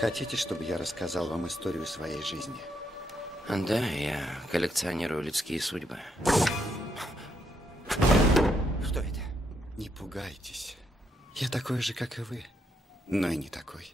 Хотите, чтобы я рассказал вам историю своей жизни? Да, я коллекционирую людские судьбы. Что это? Не пугайтесь. Я такой же, как и вы. Но и не такой.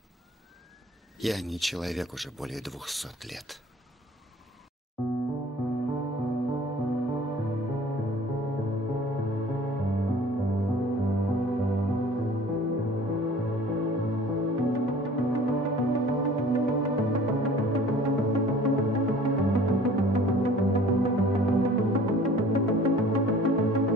Я не человек уже более двухсот лет.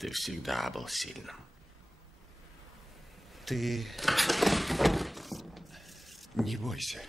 Ты всегда был сильным. Ты не бойся.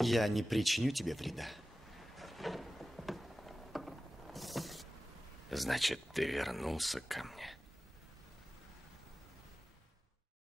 Я не причиню тебе вреда. Значит, ты вернулся ко мне.